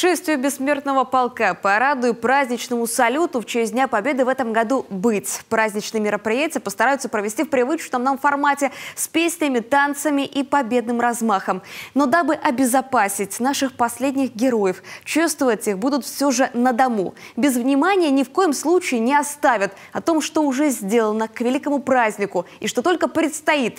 Шествию бессмертного полка, параду и праздничному салюту в честь Дня Победы в этом году быть. Праздничные мероприятия постараются провести в привычном нам формате с песнями, танцами и победным размахом. Но дабы обезопасить наших последних героев, чувствовать их будут все же на дому. Без внимания ни в коем случае не оставят. О том, что уже сделано к великому празднику и что только предстоит,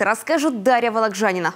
расскажет Дарья Волокжанина.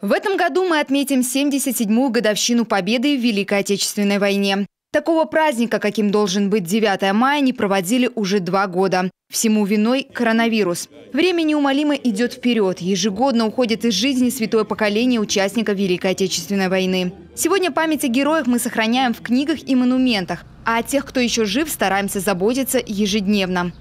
В этом году мы отметим 77-ю годовщину Победы в Великой Отечественной войне. Такого праздника, каким должен быть 9 мая, не проводили уже два года. Всему виной коронавирус. Время неумолимо идет вперед. Ежегодно уходит из жизни святое поколение участников Великой Отечественной войны. Сегодня память о героях мы сохраняем в книгах и монументах а о тех, кто еще жив, стараемся заботиться ежедневно.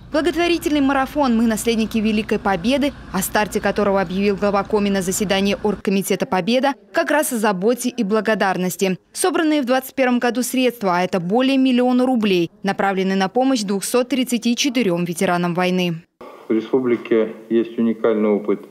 Благотворительный марафон «Мы наследники Великой Победы», о старте которого объявил глава Коми на заседании Оргкомитета «Победа», как раз о заботе и благодарности. Собранные в 2021 году средства, а это более миллиона рублей, направлены на помощь 234 ветеранам войны. В республике есть уникальный опыт,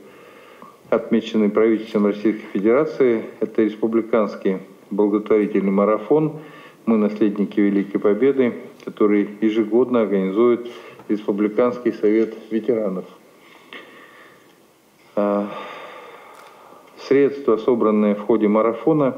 отмеченный правительством Российской Федерации. Это республиканский благотворительный марафон – мы наследники Великой Победы, который ежегодно организует Республиканский совет ветеранов. А, средства, собранные в ходе марафона,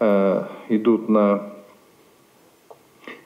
а, идут на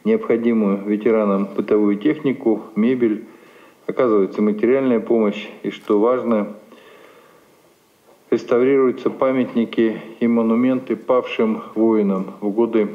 необходимую ветеранам бытовую технику, мебель, оказывается материальная помощь и, что важно, реставрируются памятники и монументы павшим воинам в годы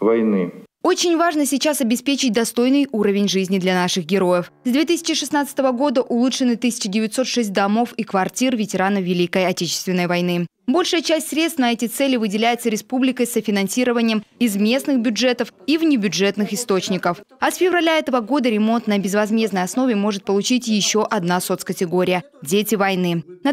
войны. Очень важно сейчас обеспечить достойный уровень жизни для наших героев. С 2016 года улучшены 1906 домов и квартир ветеранов Великой Отечественной войны. Большая часть средств на эти цели выделяется республикой со финансированием из местных бюджетов и внебюджетных источников. А с февраля этого года ремонт на безвозмездной основе может получить еще одна соцкатегория – дети войны. На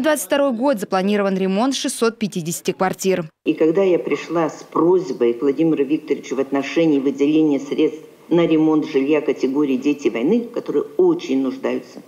22 год запланирован ремонт 650 квартир. И когда я пришла с просьбой к Владимиру Викторовичу в отношении выделения средств на ремонт жилья категории «Дети войны», которые очень нуждаются,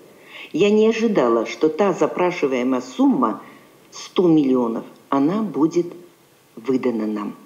я не ожидала, что та запрашиваемая сумма 100 миллионов – она будет выдана нам.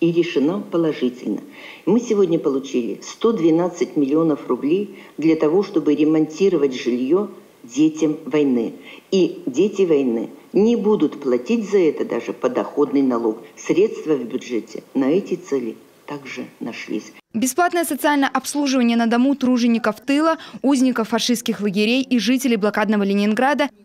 И решено положительно. Мы сегодня получили 112 миллионов рублей для того, чтобы ремонтировать жилье детям войны. И дети войны не будут платить за это даже подоходный налог. Средства в бюджете на эти цели также нашлись. Бесплатное социальное обслуживание на дому тружеников тыла, узников фашистских лагерей и жителей блокадного Ленинграда –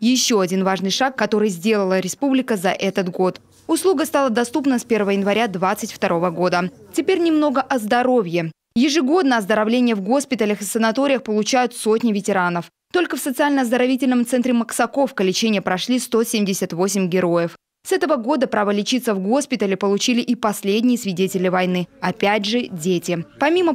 еще один важный шаг, который сделала республика за этот год. Услуга стала доступна с 1 января 2022 года. Теперь немного о здоровье. Ежегодно оздоровление в госпиталях и санаториях получают сотни ветеранов. Только в социально-оздоровительном центре Максаковка лечение прошли 178 героев. С этого года право лечиться в госпитале получили и последние свидетели войны. Опять же, дети. Помимо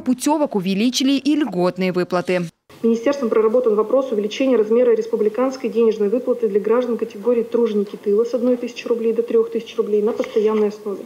путевок увеличили и льготные выплаты. Министерством проработан вопрос увеличения размера республиканской денежной выплаты для граждан категории труженики тыла с 1 тысячи рублей до 3 тысяч рублей на постоянной основе.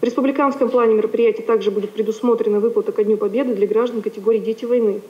В республиканском плане мероприятий также будет предусмотрена выплата ко Дню Победы для граждан категории «Дети войны».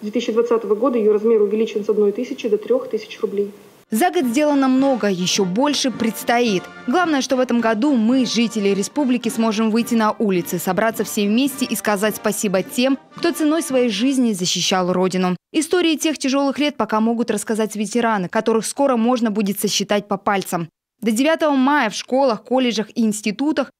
С 2020 года ее размер увеличен с 1 тысячи до 3 тысяч рублей. За год сделано много, еще больше предстоит. Главное, что в этом году мы, жители республики, сможем выйти на улицы, собраться все вместе и сказать спасибо тем, кто ценой своей жизни защищал Родину. Истории тех тяжелых лет пока могут рассказать ветераны, которых скоро можно будет сосчитать по пальцам. До 9 мая в школах, колледжах и институтах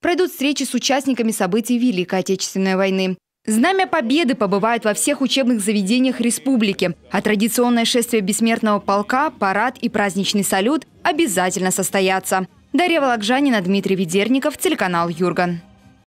пройдут встречи с участниками событий Великой Отечественной войны. Знамя Победы побывает во всех учебных заведениях республики. А традиционное шествие бессмертного полка, парад и праздничный салют обязательно состоятся. Дарья Волокжанина, Дмитрий Ведерников, телеканал «Юрган».